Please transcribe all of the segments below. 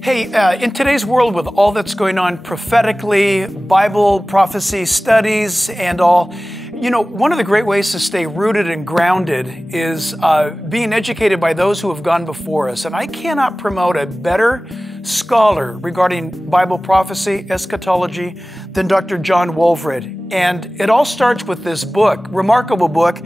Hey, uh, in today's world, with all that's going on prophetically, Bible prophecy studies, and all, you know, one of the great ways to stay rooted and grounded is uh, being educated by those who have gone before us. And I cannot promote a better scholar regarding Bible prophecy, eschatology, than Dr. John Walvoord. And it all starts with this book, remarkable book.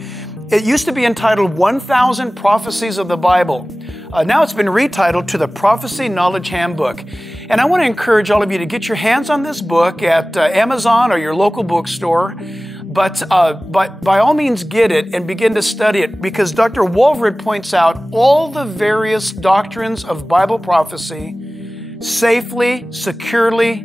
It used to be entitled 1000 Prophecies of the Bible. Uh, now it's been retitled to the Prophecy Knowledge Handbook. And I want to encourage all of you to get your hands on this book at uh, Amazon or your local bookstore. But, uh, but by all means, get it and begin to study it because Dr. Walvoord points out all the various doctrines of Bible prophecy safely, securely,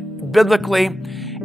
biblically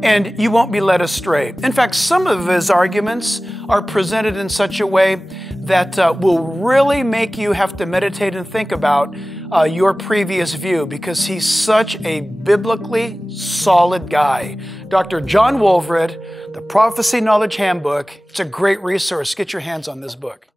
and you won't be led astray. In fact, some of his arguments are presented in such a way that uh, will really make you have to meditate and think about uh, your previous view because he's such a biblically solid guy. Dr. John Walvoord, the Prophecy Knowledge Handbook, it's a great resource. Get your hands on this book.